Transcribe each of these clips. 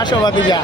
আসো বাতিজা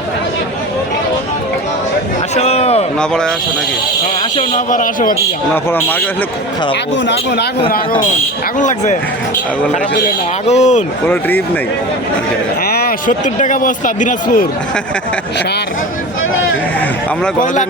আসো না পড়ায় আসো। নাকি? হ্যাঁ, আসো না আসো বাতিজা না পড়া মার্কেট আসলে খারাপ আগুন আগুন আগুন আগুন। আগুন লাগছে। আগুন লাগছে। না আগুন। কোনো ট্রিপ নেই। হ্যাঁ সত্তর টাকা বস্তা দিনাজপুর। সার। আমরা গতদিন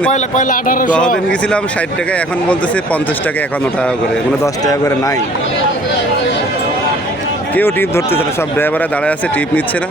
গতদিন গেছিলাম ষাট টাকা এখন বলতেছে পঞ্চাশ টাকা একান্ন টাকা করে। এগুলো দশ টাকা করে নাই। কেউ টিপ ধরতেছে না সব ড্রাইভাররা দাঁড়ায় আছে টিপ নিচ্ছে না।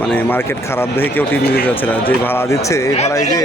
মানে মার্কেট খারাপ দেখে কেউ টিম নিতে যাচ্ছে না। যে ভাড়া দিচ্ছে, এই ভাড়ায় যে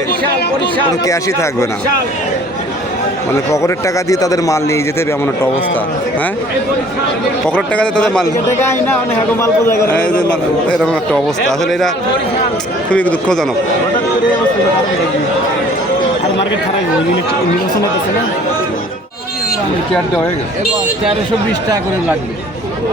কোনো ক্যাশই থাকবে না। মানে পকেটের টাকা দিয়ে তাদের মাল নিয়ে যেতে হবে এমন একটা অবস্থা হ্যাঁ? পকেটের টাকা দিয়ে তাদের মাল টাকা আই না অনেক আগে মাল পূজা করে এই যে মানে এরকম একটা অবস্থা। আসলে এটা খুবই দুঃখজনক। হয়ে হয়ে হয়ে তেরোশো বিশ টাকা করে লাগবে।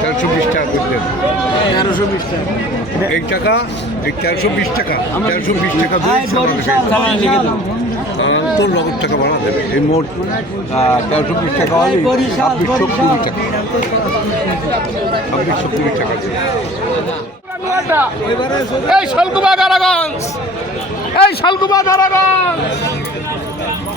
তেরোশো বিশ টাকা করতেন তেরোশো বিশ টাকা। এই টাকা এই তেরোশো বিশ টাকা তেরোশো বিশ টাকা তো নগদ টাকা ভাড়া দেবে। এই মোট তেরোশো বিশ টাকা হলে ছাব্বিশশো কুড়ি টাকা। ছাব্বিশশো কুড়ি টাকা এই শালকুবা দারাগঞ্জ এই শালকুবা দারাগঞ্জ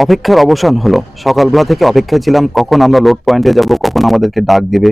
অপেক্ষার অবসান হলো। সকালবেলা থেকে অপেক্ষায় ছিলাম, কখন আমরা লোড পয়েন্টে যাব, কখন আমাদেরকে ডাক দিবে।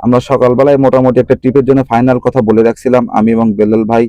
আমরা সকালবেলায় মোটামুটি একটা ট্রিপের জন্য ফাইনাল কথা বলে রাখছিলাম, আমি এবং বেলাল ভাই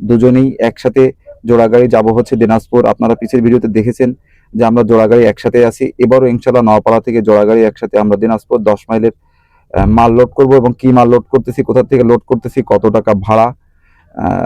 দুজনেই একসাথে জোড়াগাড়ি যাব হচ্ছে দিনাজপুর। আপনারা পিছের ভিডিওতে দেখেছেন যে আমরা জোড়াগাড়ি একসাথে আছি। এবারও ইনশাল্লাহ নওপাড়া থেকে জোড়াগাড়ি একসাথে আমরা দিনাজপুর দশ মাইলের মাল লোড করব এবং কি মাল লোড করতেছি, কোথা থেকে লোড করতেছি, কত টাকা ভাড়া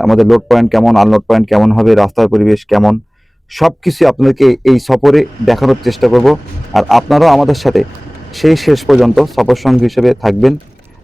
আমাদের লোড পয়েন্ট কেমন আনলোড পয়েন্ট কেমন হবে, রাস্তার পরিবেশ কেমন সব কিছু আপনাদেরকে এই সফরে দেখানোর চেষ্টা করব। আর আপনারাও আমাদের সাথে সেই শেষ পর্যন্ত সফর সঙ্গী হিসেবে থাকবেন।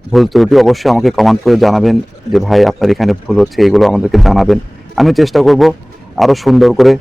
ভুল ত্রুটি অবশ্যই আমাকে কমেন্ট করে জানাবেন যে, ভাই, আপনার এখানে ভুল হচ্ছে, এগুলো আমাদেরকে জানাবেন। আমি চেষ্টা করব আরও সুন্দর করে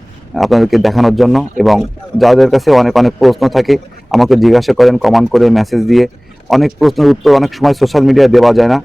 আপনাদেরকে দেখানোর জন্য এবং যাদের কাছে অনেক অনেক প্রশ্ন থাকে, আমাকে জিজ্ঞাসা করেন কমেন্ট করে মেসেজ দিয়ে। অনেক প্রশ্নের উত্তর অনেক সময় সোশ্যাল মিডিয়ায় দেওয়া যায় না।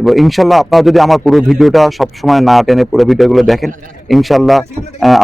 এবং ইনশাল্লাহ আপনারা যদি আমার পুরো ভিডিওটা সব সময় না টেনে পুরো ভিডিওগুলো দেখেন, ইনশাল্লাহ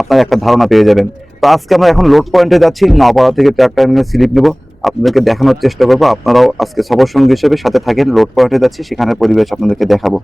আপনারা একটা ধারণা পেয়ে যাবেন। তো আজকে আমরা এখন লোড পয়েন্টে যাচ্ছি নওপাড়া থেকে ট্রাক টার্মিনাল স্লিপ নেব। আপনাদেরকে দেখানোর চেষ্টা করব, আপনারাও আজকে সবার সঙ্গী হিসেবে সাথে থাকেন। লোড পয়েন্টে যাচ্ছি, সেখানের পরিবেশ আপনাদেরকে দেখাবো।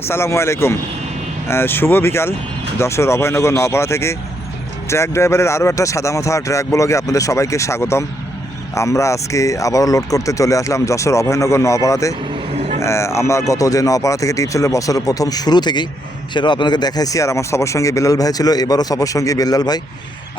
আসসালামু আলাইকুম। শুভ বিকাল। যশোর অভয়নগর নওপাড়া থেকে। ট্র্যাক ড্রাইভারের আরও একটা সাদা মাথা ট্র্যাক ব্লগে আপনাদের সবাইকে স্বাগতম। আমরা আজকে আবারও লোড করতে চলে আসলাম যশোর অভয়নগর নওপাড়াতে। আহ, আমরা গত যে নওপাড়া থেকে টিপ ছিল বছরের প্রথম শুরু থেকেই সেটাও আপনাদেরকে দেখাইছি। আর আমার সবার সঙ্গে বেলাল ভাই ছিল এবারও সবার সঙ্গে বেলাল ভাই।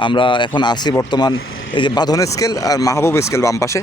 আমরা এখন আসি বর্তমান এই যে বাঁধন স্কেল আর মাহবুব স্কেল বাম পাশে।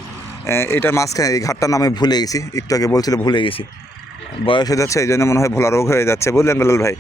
এটার মাঝখানে এই ঘাটটার নামে ভুলে গেছি একটু আগে বলছিল ভুলে গেছি। বয়স হয়ে যাচ্ছে এই জন্য মনে হয় ভোলা রোগ হয়ে যাচ্ছে বুঝলেন বেলাল ভাই?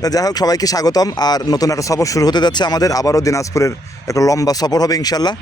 তা যাই হোক সবাইকে স্বাগতম আর নতুন একটা সফর শুরু হতে যাচ্ছে আমাদের আবারও দিনাজপুরের একটা লম্বা সফর হবে ইনশাল্লাহ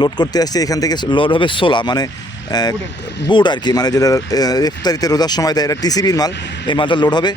লোড করতে আসছি এখান থেকে লোড হবে সোলা মানে বুট আর কি। মানে যেটা ইফতারিতে রোজার সময় দেয় এটা টিসিবির মাল এই মালটা লোড হবে।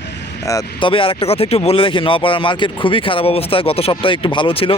তবে আর একটা কথা একটু বলে রাখি নওয়াপাড়ার মার্কেট খুবই খারাপ অবস্থা গত সপ্তাহে একটু ভালো ছিল।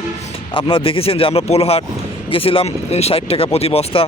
আপনারা দেখেছেন যে আমরা পোলহাট গেছিলাম ষাট টাকা প্রতি বস্তা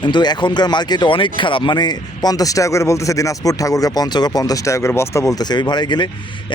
কিন্তু এখনকার মার্কেট অনেক খারাপ। মানে পঞ্চাশ টাকা করে বলতেছে দিনাজপুর ঠাকুরকে পঞ্চগড় পঞ্চাশ টাকা করে বস্তা বলতেছে। ওই ভাড়ায় গেলে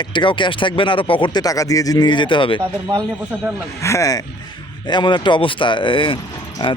এক টাকাও ক্যাশ থাকবে না আরও পকেটে টাকা দিয়ে নিয়ে যেতে হবে। হ্যাঁ এমন একটা অবস্থা।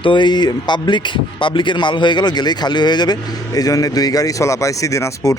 তো এই পাবলিক পাবলিকের মাল হয়ে গেল গেলেই খালি হয়ে যাবে। এই জন্য দুই গাড়ি চলা পাইছি দিনাজপুর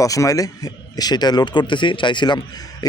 দশ মাইলে। সেটা লোড করতেছি চাইছিলাম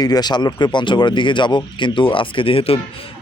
ইউরিয়া সার লোড করে পঞ্চগড়ের দিকে যাব। কিন্তু আজকে যেহেতু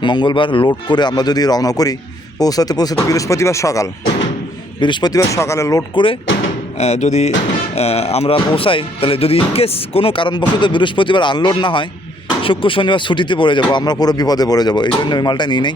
মঙ্গলবার লোড করে আমরা যদি রওনা করি পৌঁছাতে পৌঁছাতে বৃহস্পতিবার সকাল। বৃহস্পতিবার সকালে লোড করে যদি আমরা পৌঁছাই, তাহলে যদি কেস কোনো কারণবশত বৃহস্পতিবার আনলোড না হয়, শুক্র, শনিবার ছুটিতে পড়ে যাব, আমরা পুরো বিপদে পড়ে যাব, এই জন্য ওই মালটা নিই। নেই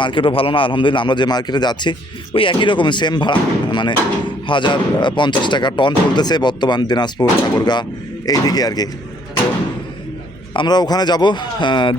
মার্কেটও ভালো না, আলহামদুলিল্লাহ, আমরা যে মার্কেটে যাচ্ছি, ওই একই রকম সেম ভাড়া মানে হাজার পঞ্চাশ টাকা টন চলতেছে, বর্তমান দিনাজপুর, ঠাকুরগাঁ এই দিকে আর কি। তো আমরা ওখানে যাব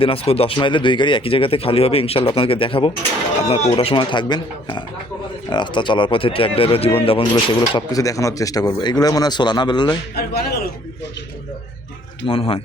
দিনাজপুর দশ মাইলে, দুই গাড়ি একই জায়গাতে খালি হবে ইনশাল্লাহ আপনাদেরকে দেখাবো, আপনার পুরোটা সময় থাকবেন হ্যাঁ রাস্তা চলার পথে ট্র্যাক ড্রাইভার জীবনযাপনগুলো সেগুলো সব কিছু দেখানোর চেষ্টা করব। এগুলো মনে হয় সোলা না বেরোলে মনে হয়।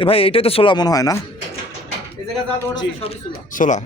এ ভাই এইটাই তো সোলা মনে হয় না? সোলা।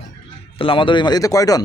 তাহলে আমাদের এতে কয় টন?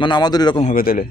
মানে আমাদের এরকম হবে তাহলে।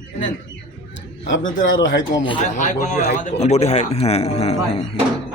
আপনাদের আরও হাই কম হবে বডি হাইট হ্যাঁ হ্যাঁ হ্যাঁ হ্যাঁ।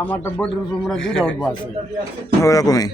আমারটা বডির উপর মনে দুইটা উঠবো আছে ওরকমই।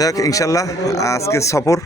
যাক ইনশাল্লাহ আজকে সফর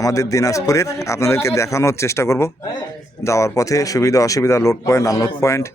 আমাদের দিনাজপুরের। আপনাদেরকে দেখানোর চেষ্টা করব। যাওয়ার পথে সুবিধা অসুবিধা লোড পয়েন্ট আনলোড পয়েন্ট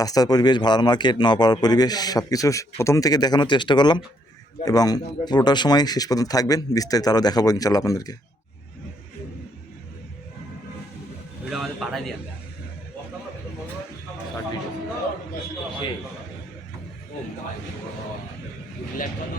রাস্তার পরিবেশ ভাড়ার মার্কেট নপাড়ার পরিবেশ সব কিছু প্রথম থেকে দেখানোর চেষ্টা করলাম। এবং পুরোটার সময় শেষ পর্যন্ত থাকবেন বিস্তারিত আরও দেখাবো ইনশাল্লাহ আপনাদেরকে। আমাদের পাঠাই দিয়া সেই ও মাই গড ল্যাপটপ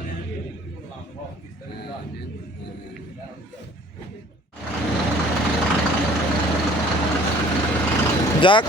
যাক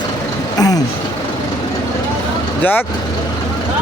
যাক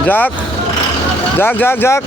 যাক যাক যাক যাক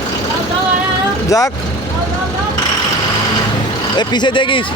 যাক এ পিছে দেখিস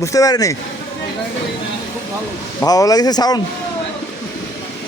বুঝতে পারিনি ভালো লাগছে সাউন্ড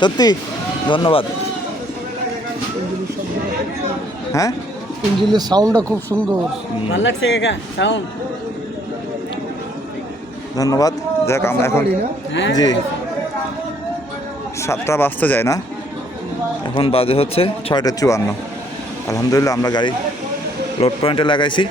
সত্যি ধন্যবাদ। হ্যাঁ? ইঞ্জিনের সাউন্ডটা খুব সুন্দর। ভালো লাগছে কাকা সাউন্ড ধন্যবাদ। যাক আমরা এখন হ্যাঁ জি। সাতটা বাজতে যায় না। এখন বাজে হচ্ছে ছয়টা চুয়ান্ন। আলহামদুলিল্লাহ আমরা গাড়ি লোড পয়েন্টে লাগাইছি।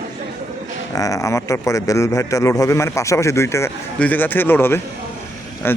আমারটার পরে বেল ভাইটটা লোড হবে মানে পাশাপাশি দুই টাকা দুই জায়গা থেকে লোড হবে।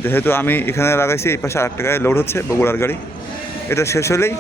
যেহেতু আমি এখানে লাগাইছি এই পাশে আরেকটা গাড়ি লোড হচ্ছে বগুড়ার গাড়ি। এটা শেষ হলেই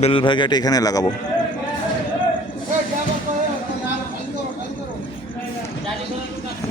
বেল ভাই এখানে লাগাবো।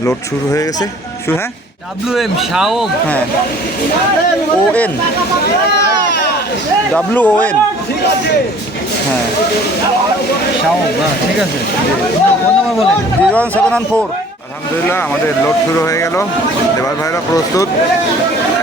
লোড শুরু হয়ে গেছে। শুরু হ্যাঁ? ডাব্লিউ এম শাওম। হ্যাঁ। O N W O N হ্যাঁ। শাওম ঠিক আছে। ফোন নাম্বার বলেন। One seven one four. আলহামদুলিল্লাহ আমাদের লোড শুরু হয়ে গেল। লেবার ভাইরা প্রস্তুত।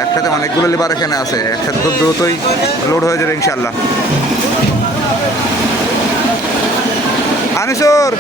একসাথে অনেকগুলো লেবার এখানে আছে, একসাথে খুব দ্রুতই লোড হয়ে যাবে ইনশাল্লাহ আনিসুর!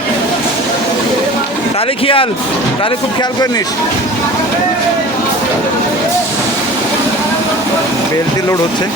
তাহলে খেয়াল তাহলে খুব খেয়াল করে নিস। বেলটি লোড হচ্ছে।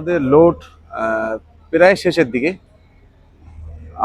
আমাদের লোড প্রায় শেষের দিকে।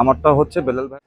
আমারটা হচ্ছে বেলাল ভাই।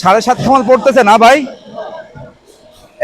সাড়ে সাত খামাল পড়তেছে না ভাই?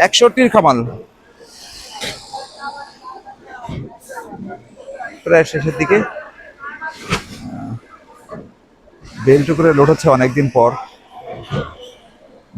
একষট্টির খামাল। প্রায় শেষের দিকে। বেলটু করে লোড হচ্ছে অনেকদিন পর।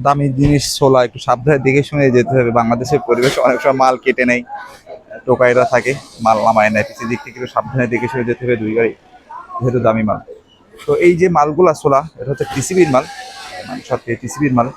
দামি জিনিস ছোলা, একটু সাবধানে দেখে শুনে যেতে হবে। বাংলাদেশের পরিবেশ অনেক সময় মাল কেটে নেই। টোকাইরা থাকে, মাল নামায় নেয় পিছিয়ে দিক থেকে সাবধানে দেখে শুনে যেতে হবে, দুই গাড়ি যেহেতু দামি মাল। তো এই যে মালগুলো ছোলা এটা হচ্ছে টিসিবির মাল মানে সব টিসিবির মাল।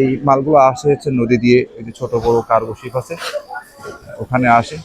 এই মালগুলো আসে হচ্ছে নদী দিয়ে, এই যে ছোট বড় কার্গো শিপ আছে, ওখানে আসে।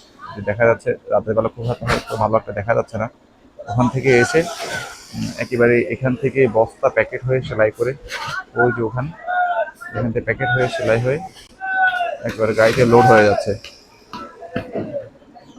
দেখা যাচ্ছে রাতের বেলা খুব হয়তো ভালো একটা দেখা যাচ্ছে না। ওখান থেকে এসে একেবারে এখান থেকে বস্তা প্যাকেট হয়ে সেলাই করে, ওই যে ওখানে, এখান থেকে প্যাকেট হয়ে সেলাই হয়ে, একেবারে গাড়িতে লোড হয়ে যাচ্ছে।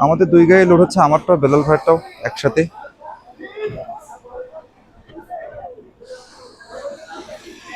আমাদের দুই গাড়ি লোড হচ্ছে, আমারটাও, বেলাল ভাইটাও একসাথে।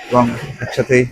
এবং একসাথেই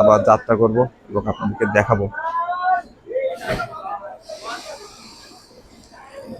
আবার যাত্রা করব এবং আপনাদেরকে দেখাবো।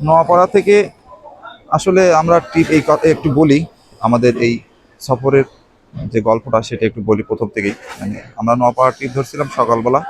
নোয়াপাড়া থেকে আসলে আমরা ট্রিপ এই একটু বলি, আমাদের এই সফরের যে গল্পটা, সেটা একটু বলি প্রথম থেকেই। মানে আমরা নোয়াপাড়া ট্রিপ ধরছিলাম সকালবেলা।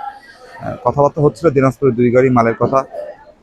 কথাবার্তা হচ্ছিল, দিনাজপুরের দুই গাড়ি মালের কথা।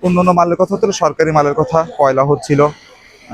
অন্য অন্য মালের কথা হচ্ছিল, সরকারি মালের কথা, কয়লা হচ্ছিল।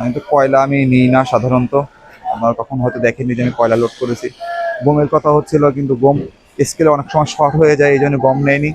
কিন্তু কয়লা আমি নিই না সাধারণত। আমার কখন হয়তো দেখেনি যে আমি কয়লা লোড করেছি। গমের কথা হচ্ছিল, কিন্তু গম স্কেলে অনেক সময় শর্ট হয়ে যায়, এই জন্য গম নেয়নি।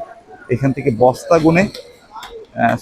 এখান থেকে বস্তা গুনে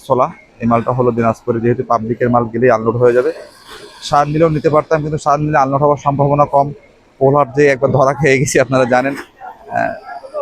ছোলা এই মালটা হলো দিনাজপুরে, যেহেতু পাবলিকের মাল গেলেই আনলোড হয়ে যাবে। সার নিলেও নিতে পারতাম, কিন্তু সার নিলে আনলোড হওয়ার সম্ভাবনা কম। পোলার যে একবার ধরা খেয়ে গেছি, আপনারা জানেন।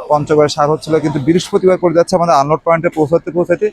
আহ, পঞ্চগড়ে সার হচ্ছিল কিন্তু বৃহস্পতিবার করে যাচ্ছে আমাদের আনলোড পয়েন্টে পৌঁছাতে পৌঁছাতে।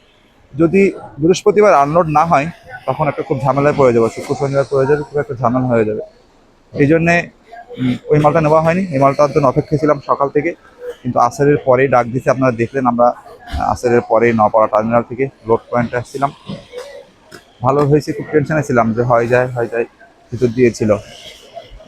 যদি বৃহস্পতিবার আনলোড না হয় তখন একটা খুব ঝামেলায় পড়ে যাবে শুক্র শনিবার পড়ে যাবে খুব একটা ঝামেলা হয়ে যাবে। এই জন্যে ওই মালটা নেওয়া হয়নি। এই মালটার জন্য অপেক্ষা ছিলাম সকাল থেকে কিন্তু আসরের পরেই ডাক দিয়েছে আপনারা দেখলেন আমরা আসরের পরেই নপাড়া টার্মিনাল থেকে লোড পয়েন্টে আসছিলাম। ভালো হয়েছে খুব টেনশনে ছিলাম যে হয় যায় হয় যায় ভিতর দিয়েছিল।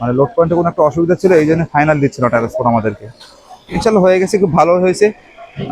মানে লোড পয়েন্টে কোনো একটা অসুবিধা ছিল এই জন্য ফাইনাল দিচ্ছিল ট্রান্সপোর্ট আমাদেরকে। ইনশাল্লাহ হয়ে গেছে, খুব ভালো হয়েছে।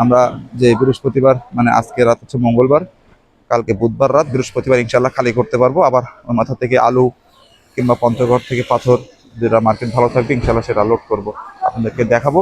আমরা যে বৃহস্পতিবার মানে আজকে রাত হচ্ছে মঙ্গলবার, কালকে বুধবার রাত, বৃহস্পতিবার ইনশাল্লাহ খালি করতে পারব। আবার ওই মাথা থেকে আলু কিংবা পঞ্চগড় থেকে পাথর, যেটা মার্কেট ভালো থাকবে, ইনশাল্লাহ সেটা লোড করব। আপনাদেরকে দেখাবো।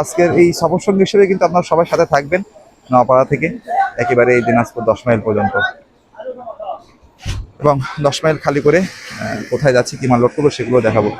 আজকের এই সফর সঙ্গী হিসেবে কিন্তু আপনারা সবাই সাথে থাকবেন, নওয়াপাড়া থেকে, একেবারে এই দিনাজপুর দশ মাইল পর্যন্ত। এবং দশ মাইল খালি করে কোথায় যাচ্ছি, কি মাল লোড করব, সেগুলো দেখাবো।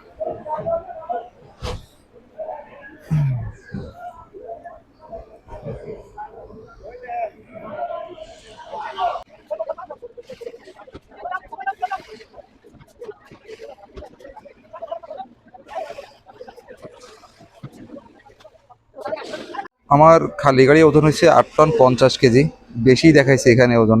আমার খালি গাড়ি ওজন হচ্ছে আট টন পঞ্চাশ কেজি। বেশি দেখাইছে এখানে ওজন।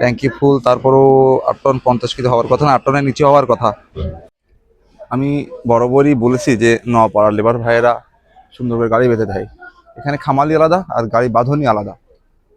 ট্যাঙ্কি ফুল, তারপরও আট টন পঞ্চাশ কেজি হওয়ার কথা না, আট টনের নিচে হওয়ার কথা। আমি বরাবরই বলেছি যে নপাড়ার লেবার ভাইয়েরা সুন্দর করে গাড়ি বেঁধে দেয়। এখানে খামালি আলাদা আর গাড়ি বাঁধনই আলাদা।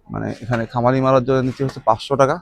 মানে এখানে খামালি মারার জন্য নিচে হচ্ছে পাঁচশো টাকা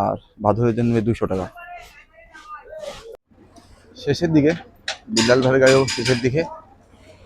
আর বাঁধনের জন্য দুশো টাকা। শেষের দিকে, বিল্লাল ভাইয়ের গাড়িও শেষের দিকে।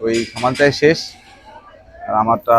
ওই খামালটাই শেষ। আর আমারটা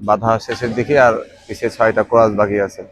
বাধা শেষের দিকে আর পিছিয়ে ছয়টা ক্রস বাকি আছে।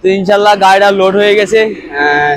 তো ইনশাল্লাহ গাড়িটা লোড হয়ে গেছে। আহ,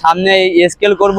সামনে স্কেল করব।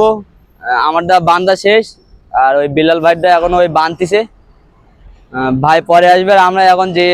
আমারটা বান্ধা শেষ আর ওই বিলাল ভাইটা এখন ওই বানতিছে। ভাই পরে আসবে আর আমরা এখন যে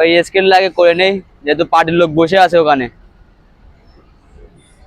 ওই স্কেল লাগে করে নেই যেহেতু পার্টির লোক বসে আছে ওখানে।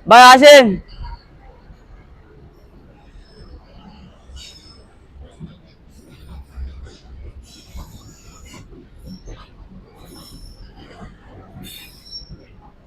ভাই, আসেন।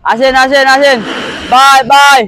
আসেন আসেন আসেন। বাই বাই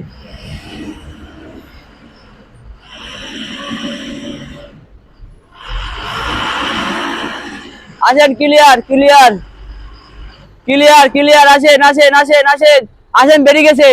আসেন ক্লিয়ার ক্লিয়ার ক্লিয়ার ক্লিয়ার আসেন আসেন আসেন আসেন। আসেন, বেরিয়ে গেছে।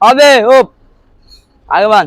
হবে ও আগে বান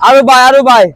আরও ভাই আরও ভাই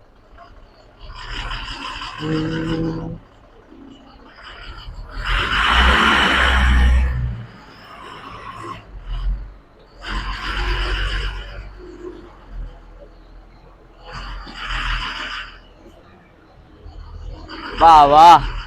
বাহ বাহ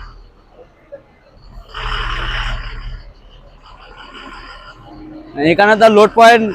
এখানে তো লোড পয়েন্ট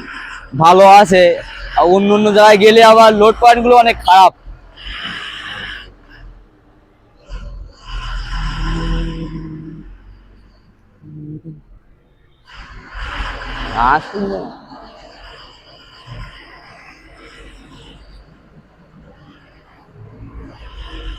ভালো আছে। অন্য অন্য জায়গায় গেলে আবার লোড পয়েন্টগুলো অনেক খারাপ।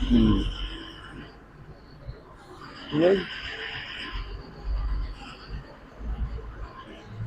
হুম। ঠিক আছে।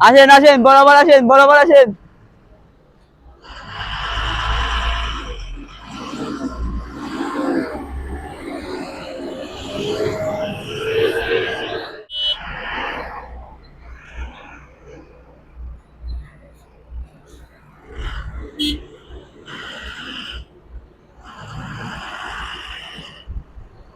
আসেন আসেন বরাবর আসেন বরাবর আসেন।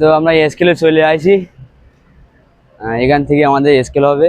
তো আমরা স্কেলে চলে আসি। এখান থেকে আমাদের স্কেল হবে।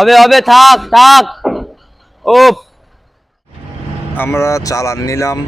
হবে হবে, থাক থাক। ও আমরা চালান নিলাম।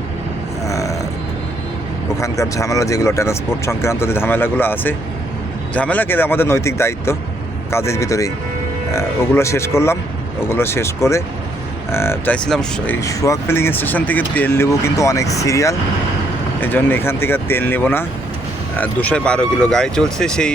ওখানকার ঝামেলা যেগুলো, ট্রান্সপোর্ট সংক্রান্ত যে ঝামেলাগুলো আছে, ঝামেলা গেলে আমাদের নৈতিক দায়িত্ব, কাজের ভিতরেই। ওগুলো শেষ করলাম, ওগুলো শেষ করে চাইছিলাম এই সোয়াগ ফিলিং স্টেশন থেকে তেল নেব, কিন্তু অনেক সিরিয়াল এই জন্য এখান থেকে তেল নেব না। দুশো বারো কিলো গাড়ি চলছে, সেই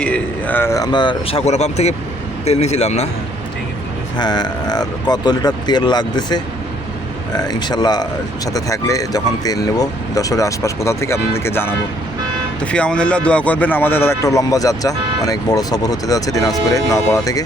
আমরা সাগরা পাম্প থেকে তেল নিয়েছিলাম না। হ্যাঁ আর কত লিটার তেল লাগতেছে ইনশাল্লাহ সাথে থাকলে যখন তেল নেব, যশোরের আশপাশ কোথাও থেকে আপনাদেরকে জানাব। তো ফি আমাদেরলা দোয়া করবেন, আমাদের আর একটা লম্বা যাত্রা, অনেক বড় সফর হতে যাচ্ছে দিনাজপুরে নওয়াপাড়া থেকে।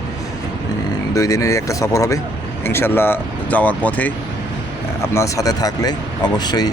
দুই দিনের একটা সফর হবে, ইনশাল্লাহ যাওয়ার পথে আপনার সাথে থাকলে অবশ্যই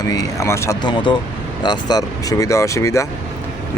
আমি আমার সাধ্য মতো রাস্তার সুবিধা, অসুবিধা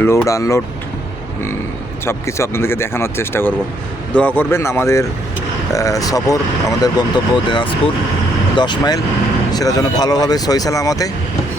লোড আনলোড সব কিছু আপনাদেরকে দেখানোর চেষ্টা করব। দোয়া করবেন, আমাদের সফর আমাদের গন্তব্য দিনাজপুর দশ মাইল। সেটা যেন ভালোভাবে সই সালামতে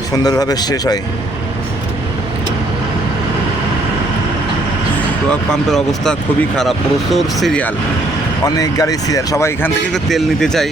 সুন্দরভাবে শেষ হয়। ট্রাক পাম্পের অবস্থা খুবই খারাপ। প্রচুর সিরিয়াল অনেক গাড়ি সিরিয়াল সবাই এখান থেকে তো তেল নিতে চাই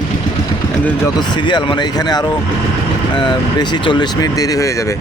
কিন্তু যত সিরিয়াল মানে এখানে আরও বেশি চল্লিশ মিনিট দেরি হয়ে যাবে।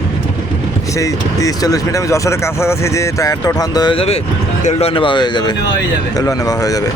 সেই তিরিশ চল্লিশ মিনিট আমি যশোরের কাছাকাছি যে টায়ারটাও ঠান্ডা হয়ে যাবে তেলটাও নেওয়া হয়ে যাবে। তেলটাও নেওয়া হয়ে যাবে।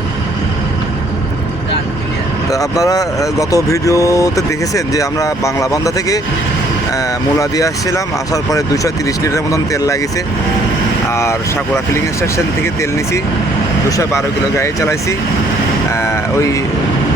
আপনারা গত ভিডিওতে দেখেছেন যে আমরা বাংলা বান্ধা থেকে মোলা দিয়ে আসছিলাম, আসার পরে দুশো তিরিশ লিটার মতন তেল লাগিয়েছে। আর সাকুরা ফিলিং স্টেশন থেকে তেল নিছি, দুশো বারো কিলো গাড়ি চালাইছি। ওই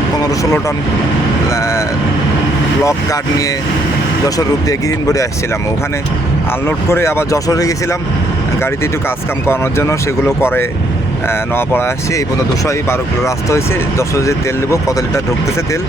পনেরো ষোলো টন লক কাঠ নিয়ে যশোর রূপ দিয়ে গ্রিন বোর্ডে আসছিলাম। ওখানে আনলোড করে আবার যশোরে গেছিলাম। গাড়িতে একটু কাজ কাম করানোর জন্য, সেগুলো করে নোয়াপাড়া আসছি এই পর্যন্ত দুশো এই বারো কিলো রাস্তা হয়েছে। যশোরে যে তেল নেব কত লিটার ঢুকতেছে তেল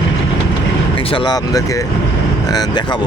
ইনশাল্লাহ আপনাদেরকে দেখাবো।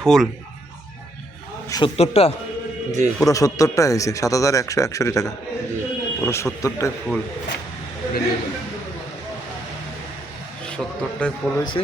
ফুল। সত্তরটা? জি। পুরো সত্তরটা হয়েছে সাত হাজার একশো একষট্টি টাকা। পুরো সত্তরটায় ফুল। সত্তরটায় ফুল হয়েছে।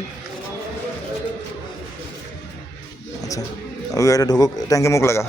আচ্ছা ওই গাড়িটা ঢুকুক ট্যাঙ্কে মুখ লাগা।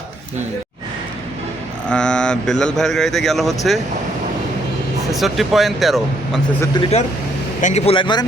বেল্লাল ভাইয়ের গাড়িতে গেল হচ্ছে ছেষট্টি পয়েন্ট তেরো মানে ছেষট্টি লিটার। ট্যাঙ্কি ফুল লাইট মারেন।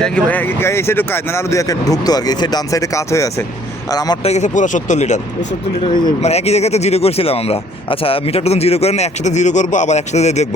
ট্যাঙ্কি গাড়ি এই সাইডে কাজ না আরও দুই একটা ঢুকতো আর কি। এই সাইড ডান সাইডে কাজ হয়ে আছে। আর আমারটাই গেছে পুরো সত্তর লিটার। সত্তর লিটার মানে একই জায়গাতে জিরো করেছিলাম আমরা। আচ্ছা মিটারটা তো জিরো করেন একসাথে জিরো করব আবার একসাথে দেখব।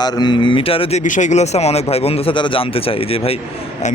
আর মিটারের যে বিষয়গুলো আছে আমার অনেক ভাই বন্ধু আছে তারা জানতে চায়। যে ভাই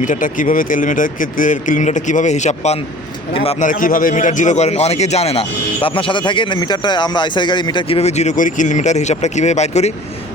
মিটারটা কীভাবে তেল মিটার কিলোমিটারটা কীভাবে হিসাব পান? কিংবা আপনারা কীভাবে মিটার জিরো করেন অনেকে জানে না। তো আপনার সাথে থাকে মিটারটা আমরা আইসার গাড়ি মিটার কীভাবে জিরো করি কিলোমিটার হিসাবটা কীভাবে বাইর করি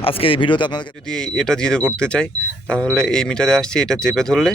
আজকে এই ভিডিওতে আপনাদেরকে যদি এটা জিরো করতে চাই তাহলে এই মিটারে আসছি এটা চেপে ধরলে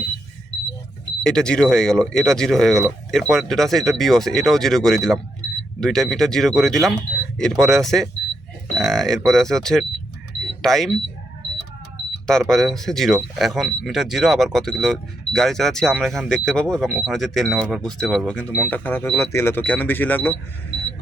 এটা জিরো হয়ে গেল এটা জিরো হয়ে গেল। এরপর যেটা আছে এটা বিও আছে এটাও জিরো করে দিলাম। দুইটা মিটার জিরো করে দিলাম এরপরে আছে এরপরে আছে হচ্ছে টাইম তারপরে হচ্ছে জিরো। এখন মিটার জিরো আবার কত কিলো গাড়ি চালাচ্ছি আমরা এখানে দেখতে পাবো এবং ওখানে যে তেল নেওয়ার পর বুঝতে পারব। কিন্তু মনটা খারাপ হয়ে গেলো তেল এত কেন বেশি লাগল?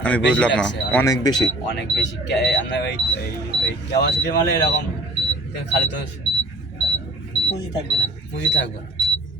আমি বুঝলাম না। অনেক বেশি। অনেক বেশি। ক্যাপাসিটি মানে এরকম খালি তো পুঁজি থাকবে না। পুঁজি থাকবে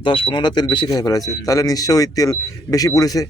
দশ পনেরোটা তেল বেশি খেয়ে ফেলেছে। তাহলে নিশ্চয়ই ওই তেল বেশি পুড়েছে।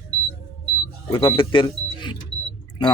ওই পাম্পের তেল।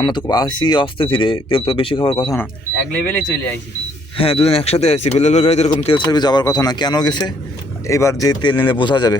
আমরা তো খুব আসি আসতে ধীরে তেল তো বেশি খাওয়ার কথা না। এক লেভেলে চলে আইছি। হ্যাঁ দুদিন একসাথে আছি। বেলেলের গাড়িতে এরকম তেল সার্ভিস যাওয়ার কথা না। কেন গেছে? এবার যে তেল নিলে বোঝা যাবে।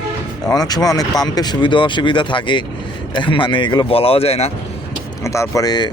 অনেক সময় অনেক পাম্পের সুবিধা, অসুবিধা থাকে। মানে এগুলো বলাও যায় না। তারপরে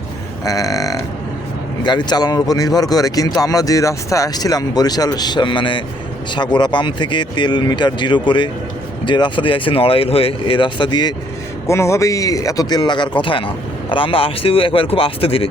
গাড়ি চালানোর উপর নির্ভর করে। কিন্তু আমরা যে রাস্তা আসছিলাম, বরিশাল মানে সাগরা পাম্প থেকে তেল মিটার জিরো করে যে রাস্তা দিয়ে আসছে নড়াইল হয়ে, এই রাস্তা দিয়ে কোনোভাবেই এত তেল লাগার কথা না। আর আমরা আসছিও একবার খুব আস্তে ধীরে।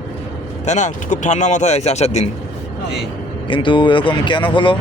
তাই না? খুব ঠান্ডা মাথায় আসছে আসার দিন। জি। কিন্তু এরকম কেন হলো?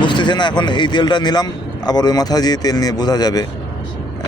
বুঝতেছে না এখন এই তেলটা নিলাম আবার ওই মাথায় যে তেল নিয়ে বোঝা যাবে।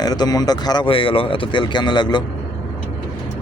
এটা তো মনটা খারাপ হয়ে গেল এত তেল কেন লাগল?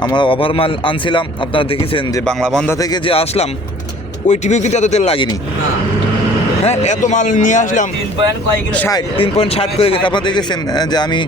আমরা ওভার মাল আনছিলাম আপনারা দেখেছেন যে বাংলা বান্ধা থেকে যে আসলাম ওই টিভিও কিন্তু এত তেল লাগেনি। হ্যাঁ এত মাল নিয়ে আসলাম ষাট তিন পয়েন্ট ষাট করে গেছে। আপনারা দেখেছেন যে আমি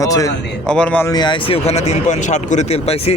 হচ্ছে দিয়ে। ওভার মাল নিয়ে আইছি ওখানে তিন পয়েন্ট ষাট করে তেল পাইছি।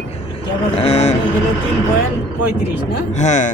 হ্যাঁ।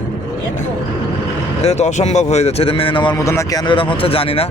এটা তো অসম্ভব হয়ে যাচ্ছে এটা মেনে নেওয়ার মতো না। কেন এরকম হচ্ছে জানি না।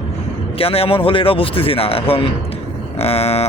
কেন এমন হলে এটাও বুঝতেছি না। এখন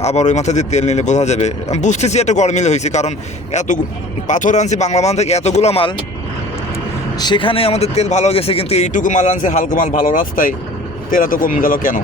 আবার ওই মাথা দিয়ে তেল নিলে বোঝা যাবে। বুঝতেছি একটা গড়মিল হয়েছে কারণ এত পাথর আনছি বাংলা মান থেকে এতগুলো মাল সেখানে আমাদের তেল ভালো গেছে কিন্তু এইটুকু মাল আনছে হালকা মাল ভালো রাস্তায়। তেল এত কম গেল কেন?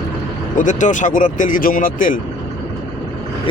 ওদেরটাও সাগরার তেল কি যমুনার তেল?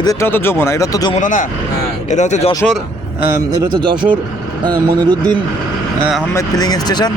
এদেরটাও তো যমুনা এটা তো যমুনা না। হ্যাঁ। এটা হচ্ছে যশোর এটা হচ্ছে যশোর মনিরুদ্দিন আহমেদ ফিলিং স্টেশন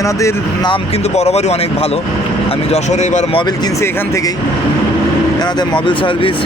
এনাদের নাম কিন্তু বরাবরই অনেক ভালো। আমি যশোরে এবার মোবিল কিনছি এখান থেকেই। এনাদের মোবিল সার্ভিস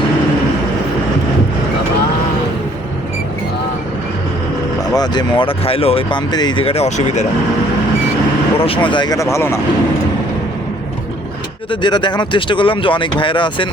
বাবা, যে মোয়াটা খাইলো, ওই পাম্পের এই জায়গাটা অসুবিধাটা ওঠার সময় জায়গাটা ভালো না। যেটা দেখানোর চেষ্টা করলাম যে অনেক ভাইয়েরা আছেন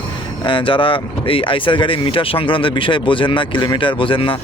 যারা এই আইসার গাড়ির মিটার সংক্রান্ত বিষয়ে বোঝেন না, কিলোমিটার বোঝেন না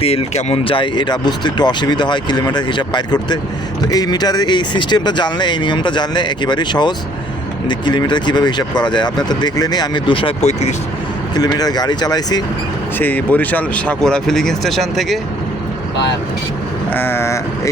তেল কেমন যায়, এটা বুঝতে একটু অসুবিধা হয় কিলোমিটার হিসাব পার করতে। তো এই মিটারের এই সিস্টেমটা জানলে, এই নিয়মটা জানলে একেবারেই সহজ যে কিলোমিটার কীভাবে হিসাব করা যায়। আপনার তো দেখলেনই, আমি দুশো পঁয়ত্রিশ কিলোমিটার গাড়ি চালাইছি, সেই বরিশাল সাকুরা ফিলিং স্টেশন থেকে।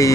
এই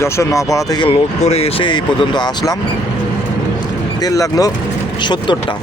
যশোর নপাড়া থেকে লোড করে এসে এই পর্যন্ত আসলাম। তেল লাগল সত্তরটা।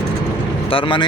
তার মানে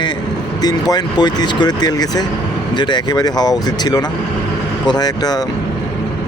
তিন পয়েন্ট পঁয়ত্রিশ করে তেল গেছে। যেটা একেবারে হওয়া উচিত ছিল না। কোথায় একটা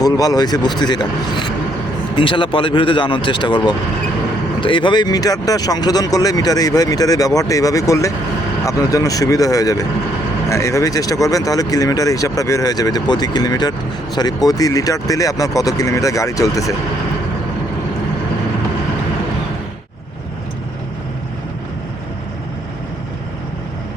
ভুলভাল হয়েছে বুঝতেছি এটা ইনশাল্লাহ পরের ভিডিওতে জানানোর চেষ্টা করব। তো এইভাবেই মিটারটা সংশোধন করলে মিটারে এইভাবে মিটারের ব্যবহারটা এইভাবেই করলে আপনার জন্য সুবিধা হয়ে যাবে। হ্যাঁ, এইভাবেই চেষ্টা করবেন তাহলে কিলোমিটারের হিসাবটা বের হয়ে যাবে যে প্রতি কিলোমিটার সরি প্রতি লিটার তেলে আপনার কত কিলোমিটার গাড়ি চলতেছে।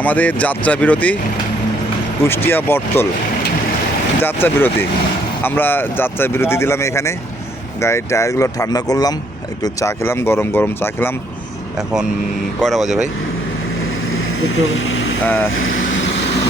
আমাদের যাত্রা বিরতি, কুষ্টিয়া বটতল। যাত্রা বিরতি। আমরা যাত্রা বিরতি দিলাম এখানে। গাড়ির টায়ারগুলো ঠান্ডা করলাম, একটু চা খেলাম, গরম গরম চা খেলাম। এখন কয়টা বাজে ভাই?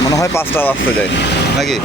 মনে হয় পাঁচটা বাজতে যায়, নাকি?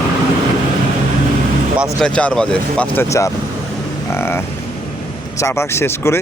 পাঁচটায় চার বাজে, পাঁচটায় চার। চাটা শেষ করে,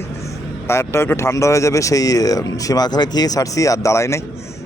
টায়ারটাও একটু ঠান্ডা হয়ে যাবে, সেই সীমাখানে থেকে ছাড়ছি আর দাঁড়াই নাই।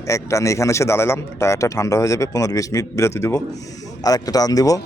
এক টান এখানে এসে দাঁড়ালাম টায়ারটা ঠান্ডা হয়ে যাবে, পনেরো বিশ মিনিট বিরতি দেবো, আর একটা টান দিব।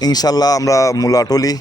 ইনশাল্লাহ আমরা মুলাটলি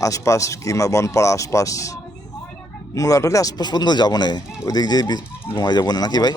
আশপাশ কিংবা বনপাড়া আশপাশ, মুলাটলি আশপাশ পর্যন্ত যাব না, ওইদিক যেয়ে বি- ঘুমাই যাব না, নাকি ভাই?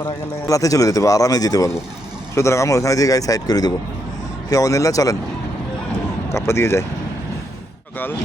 রাতে চলে যেতে পারব, আরামে যেতে পারব। সুতরাং আমরা ওখানে দিয়ে গাড়ি সাইড করে দেবো। ঠিক আমাদের চলেন। কাপড় দিয়ে যাই। সকাল,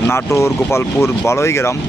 নাটোর, গোপালপুর, বারোই গ্রাম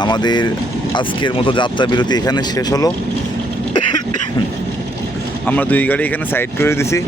আমাদের আজকের মতো যাত্রা বিরতি এখানে শেষ হলো। আমরা দুই গাড়ি এখানে সাইড করে দিছি।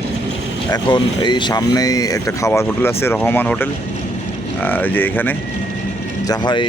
এখন এই সামনেই একটা খাবার হোটেল আছে, রহমান হোটেল যে এখানে। যা হয়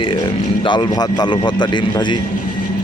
ডাল ভাত, আলু ভর্তা, ডিম ভাজি।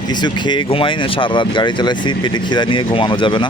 কিছু খেয়ে ঘুমাই না সারা রাত গাড়ি চালাইছি, পেটে খিদা নিয়ে ঘুমানো যাবে না।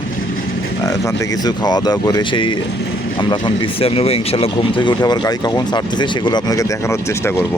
এখান থেকে কিছু খাওয়া দাওয়া করে সেই আমরা এখন বিশ্রাম নেব। ইনশাল্লাহ ঘুম থেকে উঠে আবার গাড়ি কখন ছাড়তেছে সেগুলো আপনাকে দেখানোর চেষ্টা করব।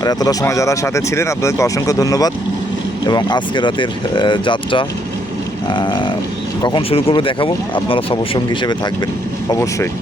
আর এতটা সময় যারা সাথে ছিলেন, আপনাদেরকে অসংখ্য ধন্যবাদ। এবং আজকে রাতের যাত্রা কখন শুরু করব দেখাবো? আপনারা সবসঙ্গী হিসেবে থাকবেন, অবশ্যই।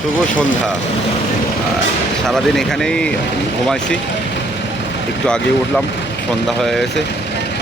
শুভ সন্ধ্যা। সারাদিন এখানেই ঘুমাইছি। একটু আগে উঠলাম, সন্ধ্যা হয়ে গেছে।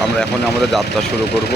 আমরা এখন আমাদের যাত্রা শুরু করব।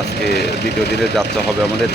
আজকে দ্বিতীয় দিনের যাত্রা হবে আমাদের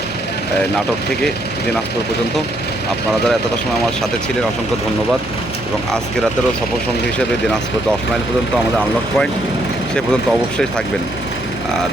নাটক থেকে দিনাজপুর পর্যন্ত। আপনারা যারা এতটা সময় আমার সাথে ছিলেন, অসংখ্য ধন্যবাদ। এবং আজকে রাতেরও সফর সঙ্গী হিসেবে দিনাজপুর দশ মাইল পর্যন্ত আমাদের আনলক পয়েন্ট সে পর্যন্ত অবশ্যই থাকবেন।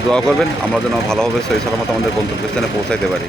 দোয়া করবেন। আমরা যেন ভালোভাবে সহি সালামত আমাদের গন্তব্যস্থানে পৌঁছাইতে পারি।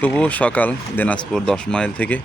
শুভ সকাল দিনাজপুর দশ মাইল থেকে।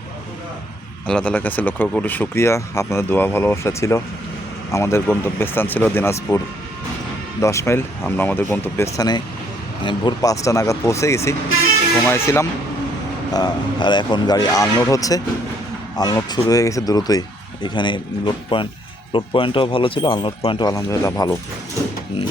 আল্লাহ তালার কাছে লক্ষ্য কোটি শুক্রিয়া। আপনাদের দোয়া ভালোবাসা ছিল। আমাদের গন্তব্যস্থান ছিল দিনাজপুর দশ মাইল। আমরা আমাদের গন্তব্যস্থানে আহ, ভোর পাঁচটা নাগাদ পৌঁছে গেছি। ঘুমাইছিলাম। আর এখন গাড়ি আনলোড হচ্ছে। আনলোড শুরু হয়ে গেছে দ্রুতই। এখানে লোড পয়েন্ট লোড পয়েন্টও ভালো ছিল আনলোড পয়েন্টও আলহামদুলিল্লাহ ভালো।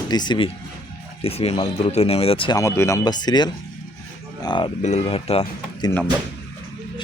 টিসিবি টিসিবির মাল দ্রুতই নেমে যাচ্ছে। আমার দুই নাম্বার সিরিয়াল আর বেলাল ভাইয়েরটা তিন নাম্বার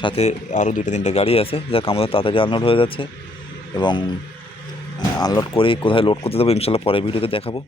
সাথে আরও দুইটা তিনটা গাড়ি আছে, যাক আমাদের তাড়াতাড়ি আনলোড হয়ে যাচ্ছে এবং আনলোড করেই কোথায় লোড করতে দেবো ইনশাল্লাহ পরে ভিডিওতে দেখাবো।